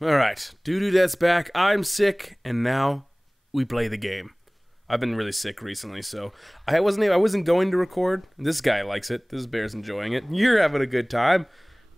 All right, doo doo that's back. I'm sick, and now we play the game. I've been really sick recently, so I wasn't I wasn't going to record. This guy likes it. This bear's enjoying it. You're having a good time.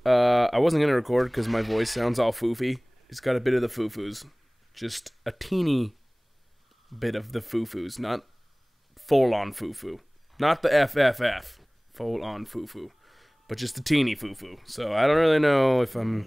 Uh, I wasn't gonna record because my voice sounds all foofy. It's got a bit of the foo-foos, just a teeny bit of the foo-foos, not full on foo-foo, not the FFF, full on foo-foo, but just a teeny foo-foo. So I don't really know if I'm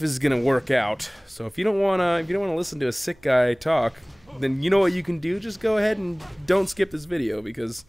if this is gonna work out. So if you don't wanna if you don't wanna listen to a sick guy talk, then you know what you can do. Just go ahead and don't skip this video because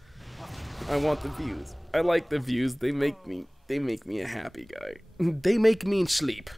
I want the views. I like the views. They make me they make me a happy guy. They make me sleep.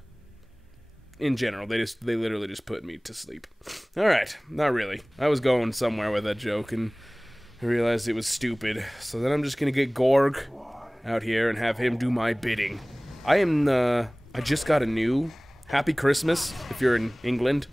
In general, they just they literally just put me to sleep. All right, not really. I was going somewhere with that joke and I realized it was stupid. So then I'm just gonna get Gorg out here and have him do my bidding. I am uh I just got a new Happy Christmas if you're in England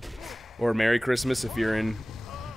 or Merry Christmas if you're in,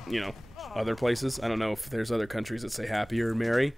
you know, other places. I don't know if there's other countries that say Happy or Merry.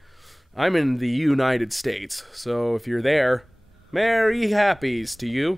I'm in the United States, so if you're there, Merry Happies to you,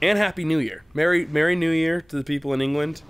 and Happy New Year. Merry Merry New Year to the people in England,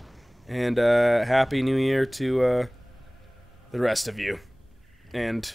and uh, Happy New Year to uh, the rest of you, and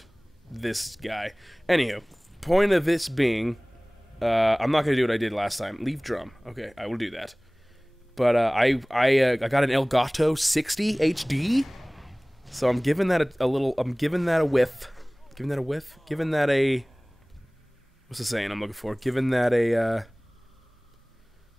this guy. Anywho, point of this being, uh, I'm not gonna do what I did last time. Leave drum. Okay, I will do that. But uh, I I uh, I got an Elgato 60 HD, so I'm giving that a, a, little. I'm giving that a whiff. Giving that a whiff. Giving that a. What's the saying I'm looking for? Giving that a. Uh,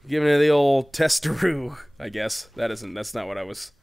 giving it the old testeroo. I guess that isn't. That's not what I was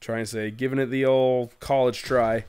trying to say. Giving it the old college try.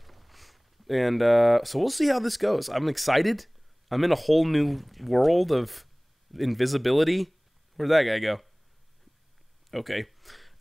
And uh, so we'll see how this goes. I'm excited. I'm in a whole new world of invisibility. Where'd that guy go? Okay.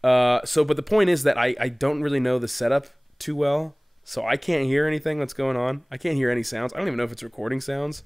Uh, so, but the point is that I, I don't really know the setup too well, so I can't hear anything that's going on. I can't hear any sounds. I don't even know if it's recording sounds.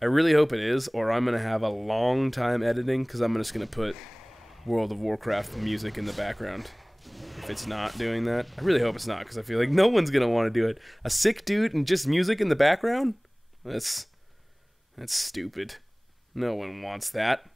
I really hope it is, or I'm gonna have a long time editing because I'm just gonna put World of Warcraft music in the background. If it's not doing that, I really hope it's not because I feel like no one's gonna want to do it. A sick dude and just music in the background? That's that's stupid. No one wants that,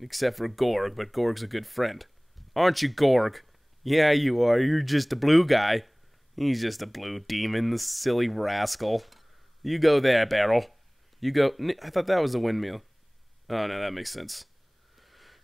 except for Gorg. But Gorg's a good friend. Aren't you, Gorg? Yeah, you are. You're just a blue guy. He's just a blue demon, the silly rascal. You go there, Barrel. You go. I thought that was a windmill. Oh, no, that makes sense.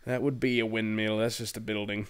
That would be a windmill. That's just a building.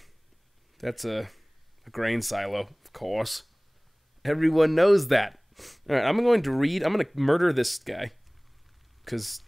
That's a, a grain silo, of course. Everyone knows that. All right, I'm going to read. I'm going to murder this guy. Because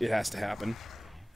it has to happen.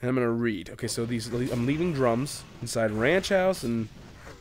And I'm gonna read. Okay, so these I'm leaving drums inside ranch house and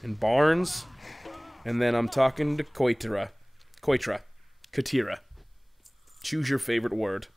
and barns, and then I'm talking to Koitra, Koitra, Katira. Choose your favorite word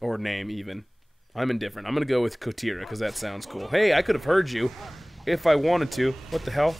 or name, even. I'm indifferent. I'm gonna go with Kotira because that sounds cool. Hey, I could have heard you if I wanted to. What the hell?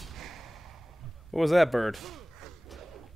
What was that bird?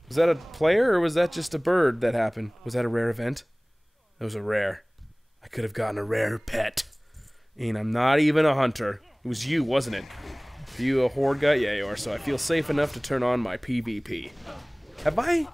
Was that a player or was that just a bird that happened? Was that a rare event? That was a rare. I could have gotten a rare pet. And I'm not even a hunter. It was you, wasn't it? Are you a horde guy? Yeah, you are. So I feel safe enough to turn on my PvP. Have I?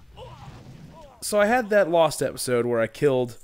So I had that lost episode where I killed.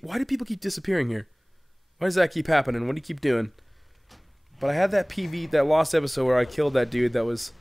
Why do people keep disappearing here? Why does that keep happening? What do you keep doing? But I had that PV, that lost episode where I killed that dude that was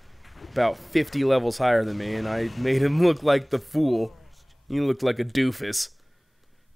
about 50 levels higher than me, and I made him look like the fool. He looked like a doofus.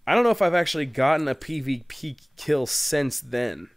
I don't know if I've actually gotten a PvP kill since then.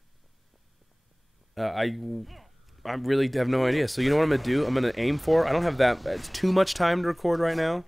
Uh, I I really have no idea. So you know what I'm gonna do? I'm gonna aim for. I don't have that it's too much time to record right now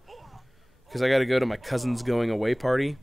because I got to go to my cousin's going away party.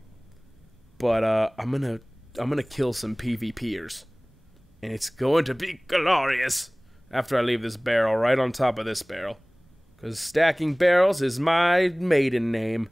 But uh, I'm gonna I'm gonna kill some PvPers, and it's going to be glorious after I leave this barrel right on top of this barrel, because stacking barrels is my maiden name.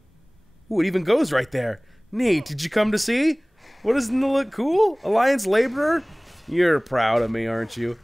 Ooh, it even goes right there. Neat. Did you come to see? What doesn't it look cool? Alliance Laborer? You're proud of me, aren't you?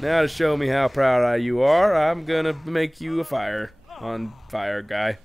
Now to show me how proud I you are, I'm gonna make you a fire on fire guy.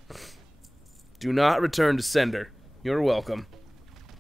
Do not return to sender. You're welcome.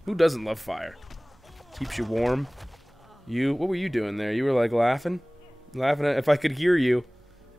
Who doesn't love fire? Keeps you warm. You, what were you doing there? You were like laughing? Laughing at, if I could hear you.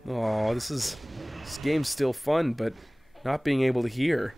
Oh, this is, this game's still fun, but not being able to hear.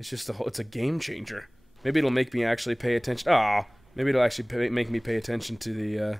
It's just a it's a game changer. Maybe it'll make me actually pay attention. Ah, Maybe it'll actually pay, make me pay attention to the, uh,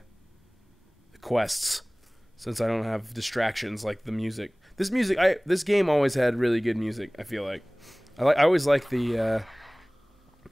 the quests, since I don't have distractions like the music. This music, I this game always had really good music. I feel like, I like I always like the. Uh,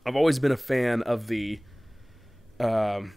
I've always been a fan of the um,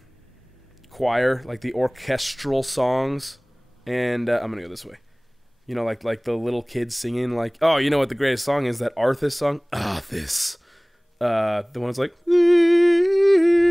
choir, like the orchestral songs, and uh, I'm gonna go this way. You know, like like the little kids singing, like, oh, you know what the greatest song is? That Arthas song, Arthas. Uh, the one that's like,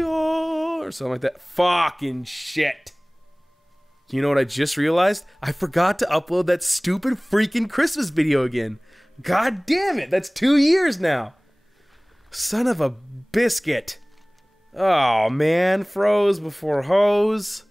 or something like that. Fucking shit. You know what I just realized? I forgot to upload that stupid freaking Christmas video again. God damn it, that's two years now. Son of a biscuit. Oh man, froze before hose.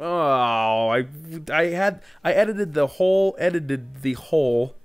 Oh, I I had I edited the whole edited the whole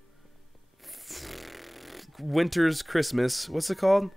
winter's Christmas. What's it called?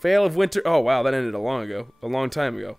Fail of winter. Oh wow, that ended a long ago, a long time ago.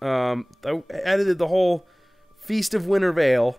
Um, I edited the whole Feast of Winter Veil,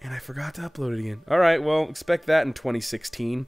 and I forgot to upload it again. All right, well, expect that in 2016.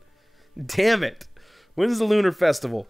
Damn it! When's the Lunar Festival?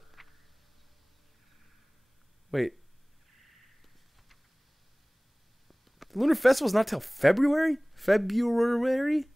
Wait. The Lunar Festival's not till February? February?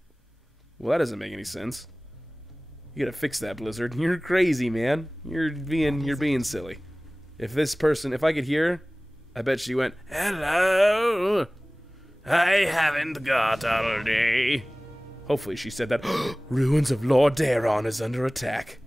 Well, that doesn't make any sense. You gotta fix that, Blizzard. You're crazy, man. You're being you're being silly. If this person, if I could hear, I bet she went, "Hello, I haven't got all day." Hopefully, she said that. Ruins of Lordaeron is under attack.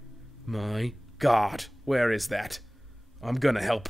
My God, where is that? I'm gonna help.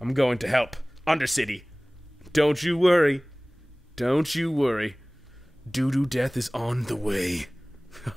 I'm going to help. Undercity. Don't you worry. Don't you worry. Doo-doo death is on the way.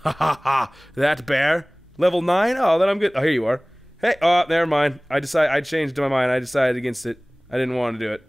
Ha ha ha! That bear? Level 9? Oh, then I'm good. Oh, here you are. Hey, oh, never mind. I decided, I changed my mind. I decided against it. I didn't want to do it.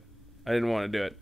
I didn't want to do it.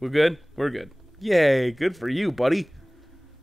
We're good? We're good. Yay, good for you, buddy.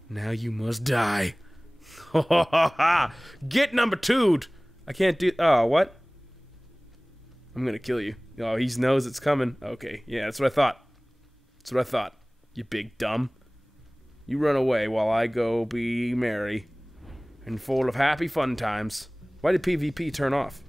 Now you must die. Ha ha ha ha! Get number two! I can't do, oh, what? I'm gonna kill you. Oh, he knows it's coming. Okay, yeah, that's what I thought. That's what I thought. You big dumb. You run away while I go be merry and full of happy fun times. Why did PvP turn off?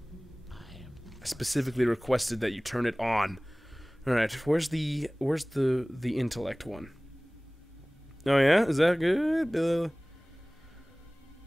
I specifically requested that you turn it on. All right, where's the where's the the intellect one? Oh yeah, is that good?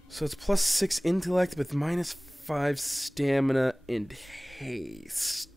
So it's plus six intellect with minus five stamina and haste.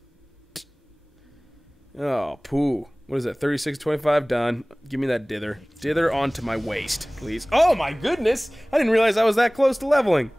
Oh, poo. What is that? 36, 25, done. Give me that dither. Dither onto my waist, please. Oh my goodness! I didn't realize I was that close to leveling.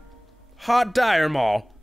Hot dire mall.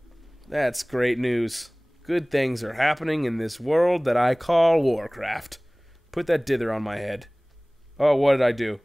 That's great news. Good things are happening in this world that I call Warcraft. Put that dither on my head. Oh, what did I do?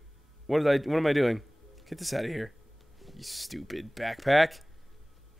What did I? What am I doing? Get this out of here. You stupid backpack.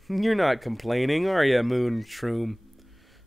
You're not complaining, are you, Moonshroom?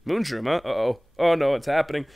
Moonshroom, huh? Uh-oh. Oh, no, it's happening.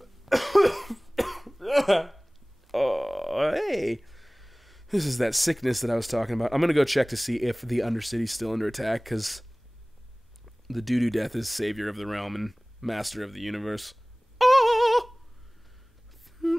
oh, hey. This is that sickness that I was talking about. I'm going to go check to see if the Undercity's still under attack, because the doo-doo death is savior of the realm and master of the universe. Oh!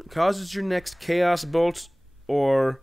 Causes your next chaos bolt or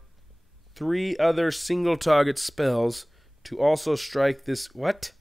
three other single target spells to also strike this. What?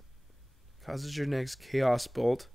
Causes your next chaos bolt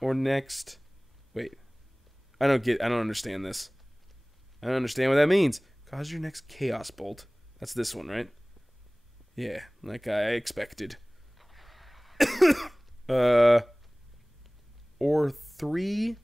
or next. Wait, I don't get. I don't understand this. I don't understand what that means. Cause your next chaos bolt. That's this one, right? Yeah, like I expected. uh, or three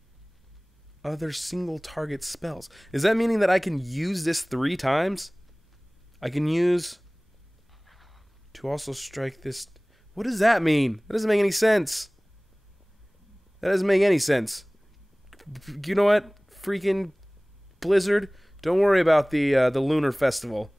other single target spells. Is that meaning that I can use this three times? I can use to also strike this. What does that mean? That doesn't make any sense. That doesn't make any sense. You know what? Freaking Blizzard, don't worry about the uh, the Lunar Festival.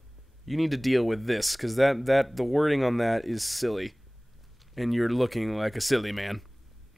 You need to deal with this because that that the wording on that is silly, and you're looking like a silly man,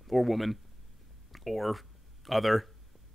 or woman, or other.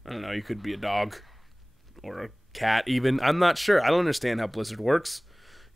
I don't know. You could be a dog, or a cat even. I'm not sure. I don't understand how Blizzard works.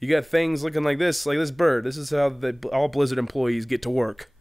You got things looking like this, like this bird. This is how the all Blizzard employees get to work.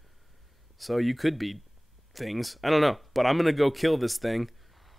So you could be things. I don't know, but I'm gonna go kill this thing.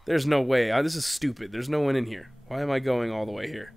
There's no way. I, this is stupid. There's no one in here. Why am I going all the way here?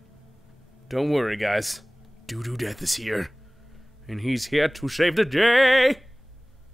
Don't worry, guys. Doo doo death is here, and he's here to save the day.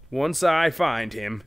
Once I find him,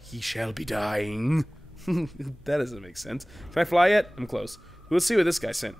he shall be dying. that doesn't make sense. Can I fly yet? I'm close. Let's see what this guy sent.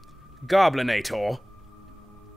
Goblinator.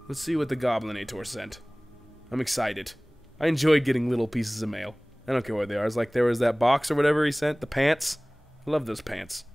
Let's see what the Goblinator sent. I'm excited. I enjoy getting little pieces of mail. I don't care where they are. It's like there was that box or whatever he sent. The pants. I love those pants.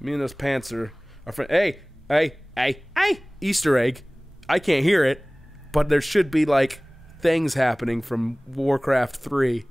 Me and those pants are our friend. Hey, hey, hey, hey! Easter egg. I can't hear it, but there should be like things happening from Warcraft 3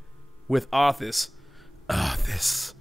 with Arthas. Arthas.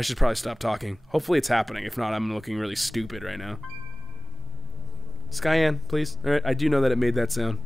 I should probably stop talking. Hopefully it's happening. If not, I'm looking really stupid right now. Skyan, please. Alright, I do know that it made that sound.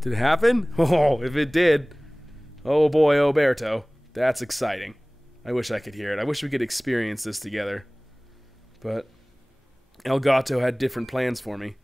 Did it happen? Oh, if it did. Oh boy, Oberto. That's exciting. I wish I could hear it. I wish we could experience this together. But Elgato had different plans for me.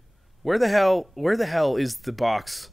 Where the hell where the hell is the box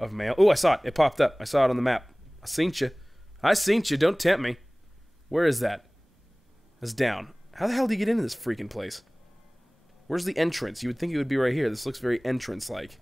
of mail? Oh, I saw it. It popped up. I saw it on the map. I seen you. I seen you. Don't tempt me. Where is that? It's down. How the hell do you get into this freaking place? Where's the entrance? You would think it would be right here. This looks very entrance-like.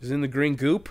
Is it in the green goop?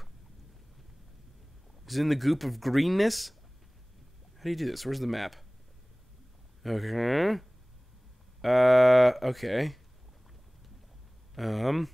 Is it in the goop of greenness? How do you do this? Where's the map? Okay. Uh, okay. Um.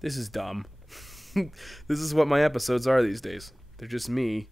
This is dumb. this is what my episodes are these days. They're just me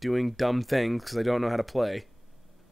doing dumb things because I don't know how to play.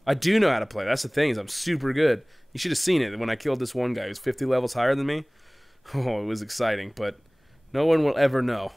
I do know how to play. That's the thing is I'm super good. You should have seen it when I killed this one guy who's 50 levels higher than me. Oh, it was exciting, but no one will ever know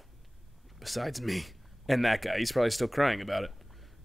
besides me and that guy. He's probably still crying about it.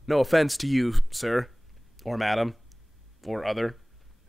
No offense to you, sir, or madam, or other.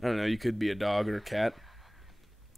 I don't know. You could be a dog or a cat.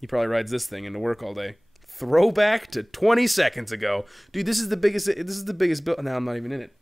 He probably rides this thing into work all day. Throwback to 20 seconds ago, dude. This is the biggest. This is the biggest build. Now I'm not even in it.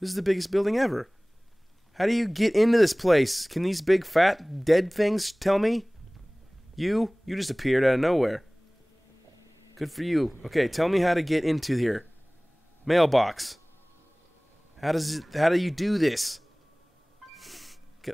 This is the biggest building ever. How do you get into this place? Can these big fat dead things tell me? You? You just appeared out of nowhere. Good for you. Okay, tell me how to get into here. Mailbox. How does it, how do you do this?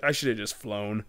I should have just flown.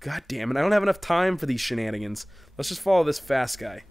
God damn it. I don't have enough time for these shenanigans. Let's just follow this fast guy.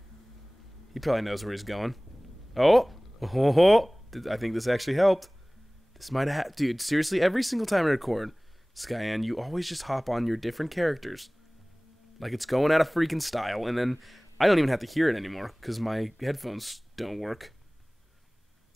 He probably knows where he's going. Oh! Oh! oh. I think this actually helped. This might have... Dude, seriously, every single time I record, Skyan, you always just hop on your different characters. Like it's going out of freaking style, and then I don't even have to hear it anymore, because my headphones don't work.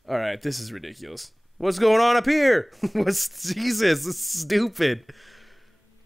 Alright, this is ridiculous. What's going on up here? What's Jesus? This is stupid.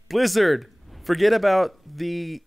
Blizzard, forget about the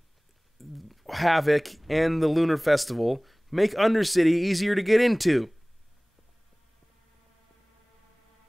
Havoc and the Lunar Festival. Make Undercity easier to get into.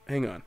Hang on.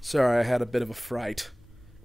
Sorry, I had a bit of a fright.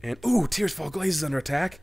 And ooh, Tirisfal Glades is under attack.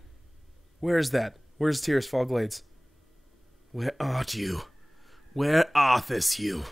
Where is that? Where's Tirisfal Glades? Where art you? Where art this you?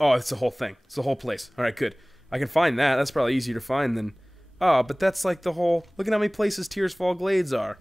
Oh, it's the whole thing. It's the whole place. All right, good. I can find that. That's probably easier to find than. Oh, but that's like the whole. Look at how many places Tirisfal Glades are.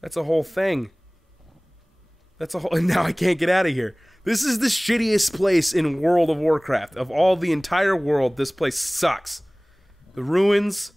That's a whole thing. That's a whole. And now I can't get out of here. This is the shittiest place in World of Warcraft. Of all the entire world, this place sucks. The ruins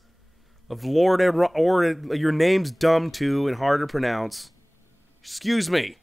of Lordaeron your name's dumb too and hard to pronounce. Excuse me.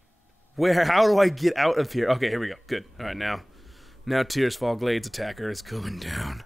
Where? How do I get out of here? Okay, here we go. Good. All right, now now Tirisfal Glades attacker is going down.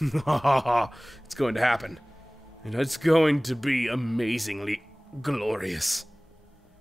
it's going to happen. And it's going to be amazingly glorious.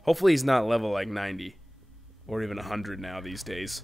Hopefully he's not level like 90. Or even 100 now these days.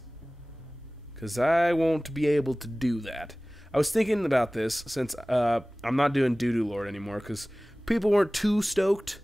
Because I won't be able to do that. I was thinking about this since uh, I'm not doing Doodoo Lord anymore. Because people weren't too stoked.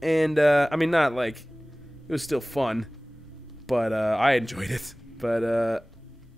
And, uh, I mean, not like... It was still fun. But uh, I enjoyed it. But uh,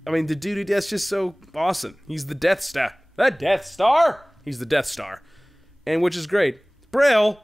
I mean, the dude that's just so awesome. He's the Death Star. The Death Star? He's the Death Star. And which is great. Brill!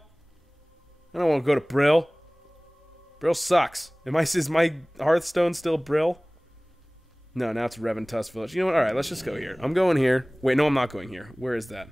I don't want to go to Brill. Brill sucks. Am I, is my Hearthstone still Brill? No, now it's Revantusk Village. You know what? Alright, let's just go here. I'm going here. Wait, no, I'm not going here. Where is that?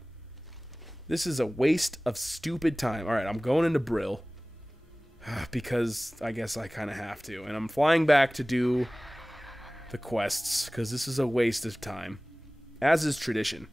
This is a waste of stupid time. Alright, I'm going into Brill. because I guess I kind of have to. And I'm flying back to do the quests, because this is a waste of time. As is tradition.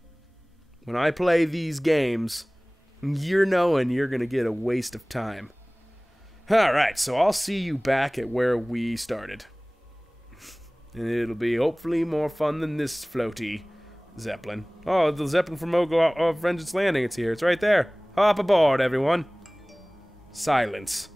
When I play these games, you're knowing you're going to get a waste of time. All right, so I'll see you back at where we started. and it'll be hopefully more fun than this floaty Zeppelin. Oh, the Zeppelin from Mogo of Vengeance Landing, it's here. It's right there. Hop aboard, everyone. Silence.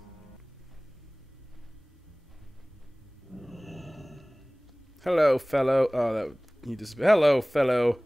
Hello, fellow. Oh, that he just. Hello, fellow.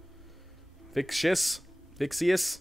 Vixius, Vixius,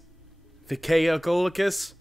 Vicaeogolicus.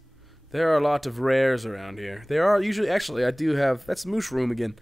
There are a lot of rares around here. There are usually, actually, I do have. That's Moosh Room again.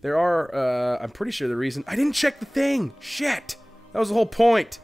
There are. Uh, I'm pretty sure the reason I didn't check the thing. Shit. That was the whole point.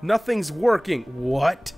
Nothing's working. What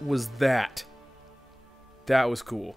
was that? That was cool.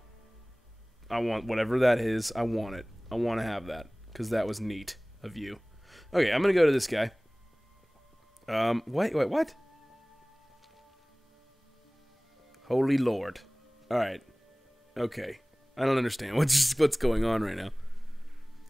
I want whatever that is. I want it. I want to have that because that was neat of you. Okay, I'm gonna go to this guy. Um, wait, wait, what? Holy Lord. All right. Okay. I don't understand what's what's going on right now.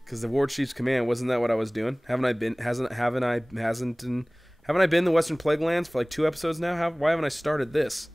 Because the war chief's command wasn't that what I was doing? Haven't I been? Hasn't haven't I hasn't and haven't I been the Western Plaguelands for like two episodes now? How, why haven't I started this?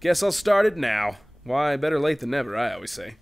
Guess I'll start it now. Why, better late than never, I always say.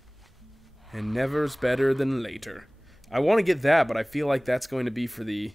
And never's better than later. I want to get that, but I feel like that's going to be for the,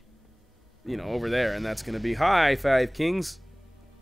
you know, over there, and that's going to be, hi, Five Kings.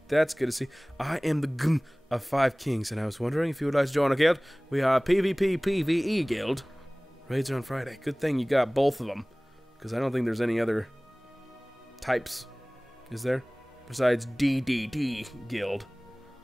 That's good to see. I am the gum of Five Kings, and I was wondering if you would like to join a guild. We are PvP PvE guild. Raids are on Friday. Good thing you got both of them. Because I don't think there's any other types. Is there? Besides DDD Guild.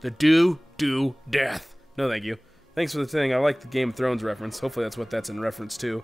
The Do, Do, Death. No, thank you. Thanks for the thing. I like the Game of Thrones reference. Hopefully that's what that's in reference to.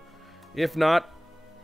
If not,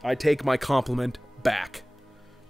I take my compliment back.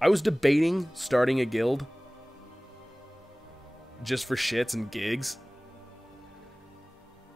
I was debating starting a guild just for shits and gigs.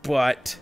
But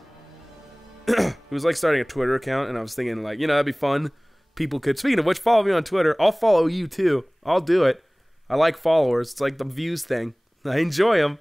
it was like starting a Twitter account, and I was thinking, like, you know, that'd be fun. People could. Speaking of which, follow me on Twitter. I'll follow you too. I'll do it. I like followers. It's like the views thing. I enjoy them,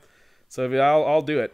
so I'll I'll do it.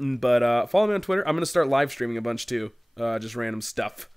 Mm, but uh, follow me on Twitter. I'm gonna start live streaming a bunch too, uh, just random stuff.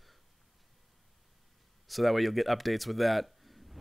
So that way you'll get updates with that.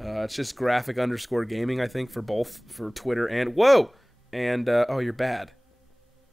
Uh, it's just graphic underscore gaming, I think, for both for Twitter and whoa, and uh, oh, you're bad.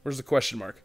Where's the question mark?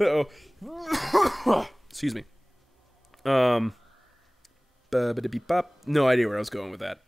oh. Excuse me. Um. No idea where I was going with that.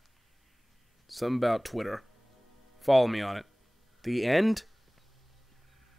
Something about Twitter. Follow me on it. The end?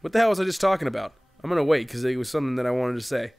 What the hell was I just talking about? I'm gonna wait because it was something that I wanted to say.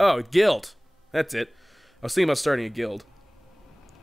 Oh, guild. That's it. I was thinking about starting a guild.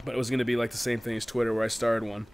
But it was going to be like the same thing as Twitter where I started one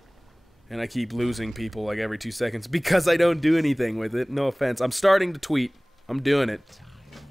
and I keep losing people like every two seconds because I don't do anything with it. No offense. I'm starting to tweet. I'm doing it.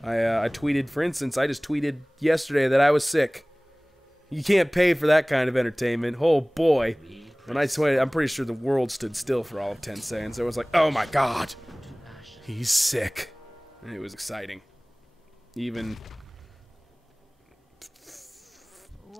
I, uh, I tweeted, for instance, I just tweeted yesterday that I was sick. You can't pay for that kind of entertainment. Oh boy. When I tweeted, I'm pretty sure the world stood still for all of 10 seconds. I was like, oh my god. He's sick. And it was exciting. Even.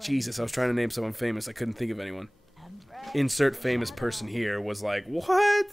Jesus, I was trying to name someone famous. I couldn't think of anyone insert famous person here was like, what?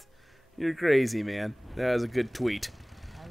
You're crazy, man. That was a good tweet.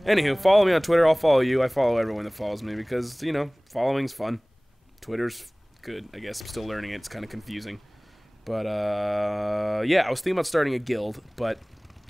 Anywho, follow me on Twitter. I'll follow you. I follow everyone that follows me because, you know, following's fun. Twitter's good, I guess. I'm still learning it. It's kind of confusing. But, uh, yeah, I was thinking about starting a guild, but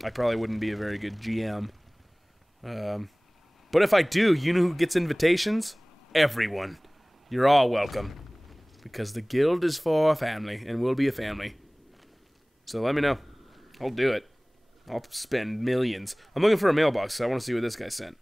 I probably wouldn't be a very good GM. Um, but if I do, you know who gets invitations? Everyone. You're all welcome. Because the guild is for a family, and we'll be a family. So let me know. I'll do it. I'll spend millions. I'm looking for a mailbox, so I want to see what this guy sent.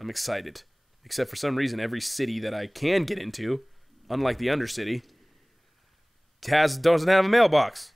I'm excited. Except for some reason, every city that I can get into, unlike the Undercity, has doesn't have a mailbox.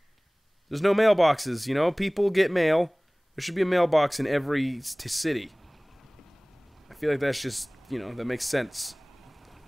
There's no mailboxes, you know? People get mail. There should be a mailbox in every city. I feel like that's just, you know, that makes sense.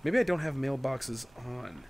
Maybe I don't have mailboxes on.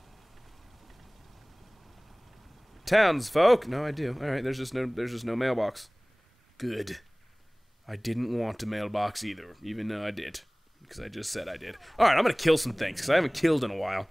Townsfolk. No, I do. All right, there's just no there's just no mailbox. Good. I didn't want a mailbox either, even though I did, because I just said I did. All right, I'm gonna kill some things because I haven't killed in a while.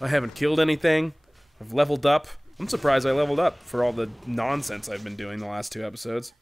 I haven't killed anything. I've leveled up. I'm surprised I leveled up for all the nonsense I've been doing the last two episodes.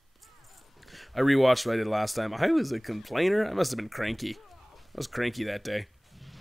I rewatched what I did last time. I was a complainer. I must have been cranky. I was cranky that day.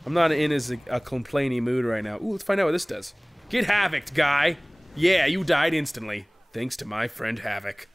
I'm not in as a, a complainy mood right now. Ooh, let's find out what this does. Get havocked, guy. Yeah, you died instantly, thanks to my friend Havoc.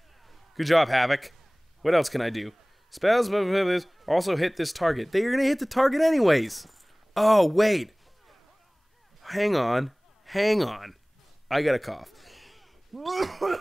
Good job, Havoc. What else can I do? Spells also hit this target. They're gonna hit the target anyways. Oh, wait. Hang on. Hang on. I got a cough.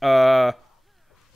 uh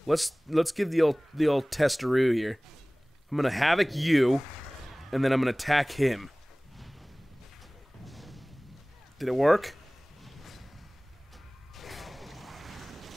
let's let's give the old the old testeroo here. I'm gonna havoc you, and then I'm gonna attack him. Did it work?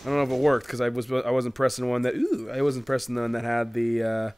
I don't know if it worked because I was I wasn't pressing one that ooh I wasn't pressing the one that had the uh,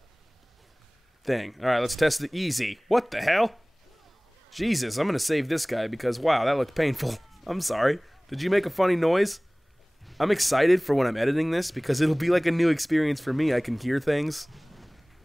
thing. All right, let's test the easy. What the hell? Jesus, I'm gonna save this guy because wow that looked painful. I'm sorry. Did you make a funny noise? I'm excited for when I'm editing this because it'll be like a new experience for me. I can hear things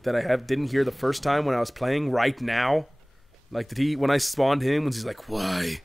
that I have didn't hear the first time when I was playing right now. Like did he when I spawned him when he's like, "Why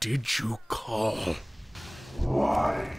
did you call?" Why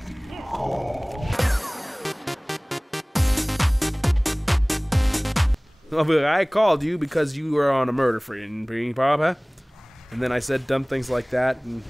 I called you because you were on a murder free and then I said dumb things like that, and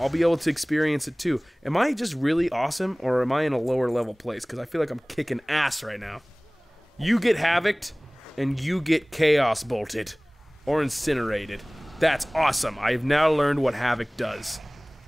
I'll be able to experience it too. Am I just really awesome, or am I in a lower level place? Because I feel like I'm kicking ass right now. You get havoced, and you get chaos bolted, or incinerated. That's awesome. I've now learned what havoc does.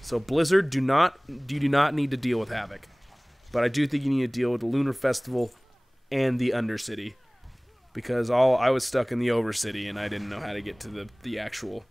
So Blizzard, do not you do not need to deal with Havoc. But I do think you need to deal with the Lunar Festival and the Undercity. Because all I was stuck in the Overcity and I didn't know how to get to the, the actual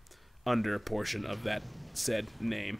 under portion of that said name.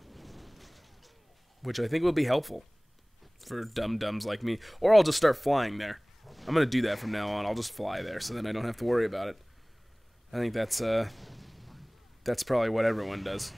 Which I think will be helpful for dumb dumbs like me. Or I'll just start flying there. I'm gonna do that from now on. I'll just fly there so then I don't have to worry about it. I think that's uh that's probably what everyone does.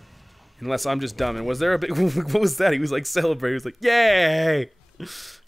Unless I'm just dumb. And was there a big... what was that? He was like celebrating. He was like, yay!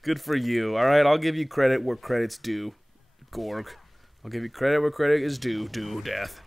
Good for you. All right, I'll give you credit where credit's due, Gorg. I'll give you credit where credit is due, due death.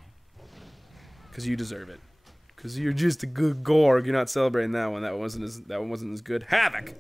Because you deserve it. Because you're just a good Gorg. You're not celebrating that one. That wasn't as that one wasn't as good. Havoc!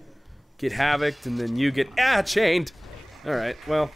Get Havoc, and then you get... Ah, chained! Alright, well,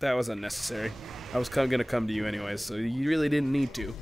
that was unnecessary. I was going to come to you anyways, so you really didn't need to.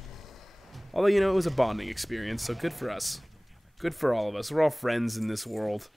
Although, you know, it was a bonding experience, so good for us. Good for all of us. We're all friends in this world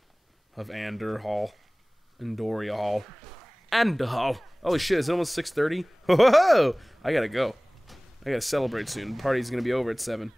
of Andorhal. Andoria Hall. Andorhal. Holy shit, is it almost 6.30? Whoa! I gotta go. I gotta celebrate soon. The party's gonna be over at 7.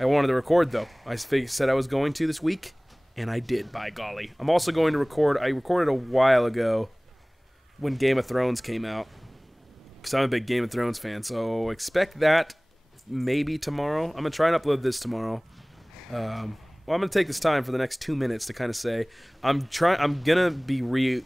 I wanted to record, though. I said I was going to this week, and I did, by golly. I'm also going to record... I recorded a while ago when Game of Thrones came out. Because I'm a big Game of Thrones fan, so expect that maybe tomorrow. I'm gonna try and upload this tomorrow. Um, well, I'm gonna take this time for the next two minutes to kind of say I'm trying. I'm gonna be re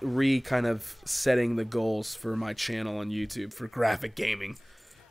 re kind of setting the goals for my channel on YouTube for graphic gaming.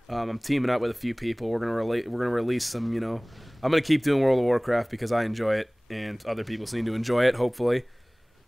Um, I'm teaming up with a few people. We're gonna relate. We're gonna release some. You know, I'm gonna keep doing World of Warcraft because I enjoy it, and other people seem to enjoy it. Hopefully,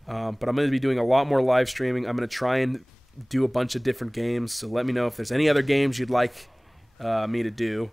um, but I'm gonna be doing a lot more live streaming. I'm gonna try and do a bunch of different games. So let me know if there's any other games you'd like uh, me to do.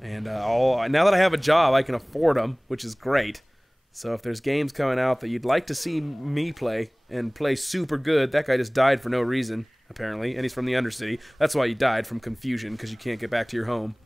And uh, all, now that I have a job, I can afford them, which is great. So if there's games coming out that you'd like to see me play and play super good, that guy just died for no reason, apparently, and he's from the Undercity. That's why he died from confusion because you can't get back to your home.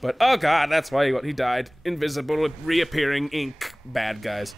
But oh god, that's why he, he died. Invisible, with reappearing ink, bad guys.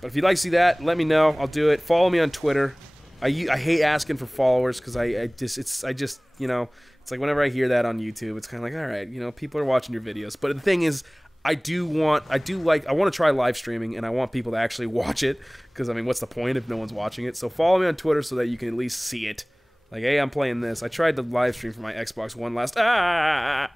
But if you'd like to see that, let me know. I'll do it. Follow me on Twitter. I, I hate asking for followers because I, I just it's I just you know it's like whenever I hear that on YouTube, it's kind of like, all right, you know, people are watching your videos. But the thing is, I do want, I do like, I want to try live streaming, and I want people to actually watch it. Because I mean, what's the point if no one's watching it? So follow me on Twitter so that you can at least see it. Like, hey, I'm playing this. I tried to live stream for my Xbox One last ah,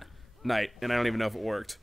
night, and I don't even know if it worked.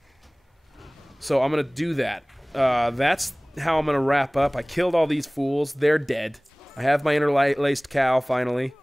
So I'm gonna do that. Uh, that's how I'm gonna wrap up. I killed all these fools. They're dead. I have my Interlaced Cowl finally.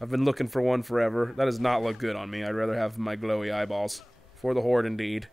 I've been looking for one forever. That does not look good on me. I'd rather have my glowy eyeballs. For the Horde, indeed.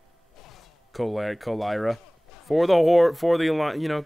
Colira. For the Horde, for the Alliance, you know,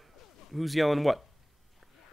who's yelling what?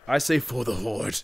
I say for the Horde.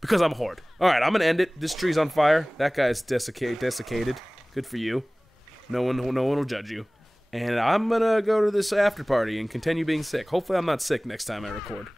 Because I'm a Horde. Alright, I'm gonna end it. This tree's on fire. That guy's desiccated. Good for you. No one, no one will judge you. And I'm gonna go to this after party and continue being sick. Hopefully I'm not sick next time I record.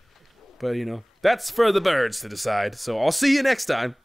But, you know, that's for the birds to decide. So I'll see you next time.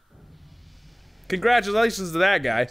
Congratulations to that guy.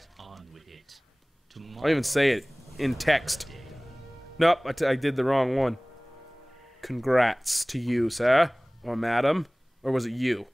I'll even say it in text. Nope, I, t- I did the wrong one. Congrats to you, sir. Or madam. Or was it you?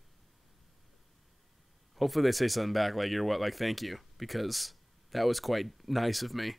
Hopefully they say something back like you're what, like thank you. Because that was quite nice of me.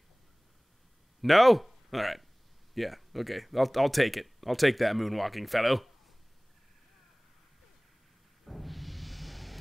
No? Alright. Yeah, okay. I'll, I'll take it. I'll take that moonwalking fellow.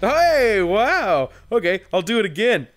Hey, wow. Okay, I'll do it again.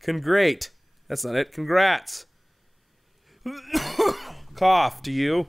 Congrate. That's not it. Congrats. Cough to you.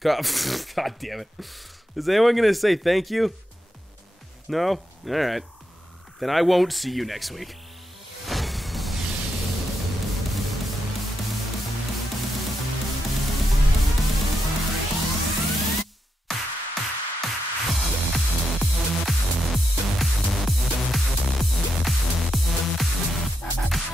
Cough. God damn it. Is anyone going to say thank you? No? All right. Then I won't see you next week.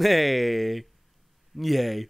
Hey. Yay.